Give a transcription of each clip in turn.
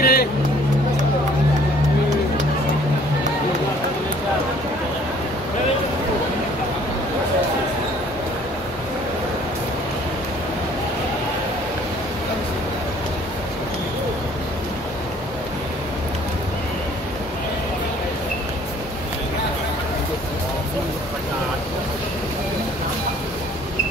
Hey.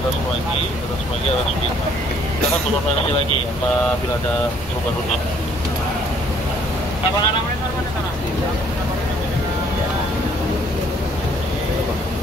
terus lagi terus lagi terus bisa kita akan berkoordinasi lagi apabila ada perubahan-perubahan Lapangan apa itu di sana?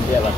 Iya, Pak.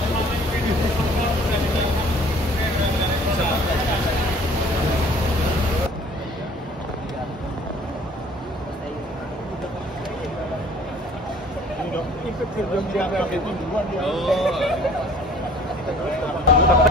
Oh.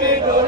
Happy birthday.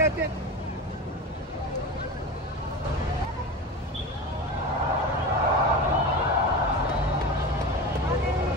that's it.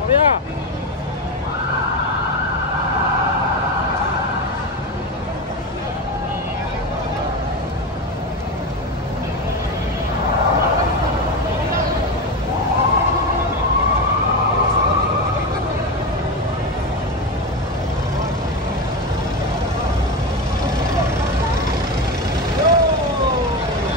Oh, yeah.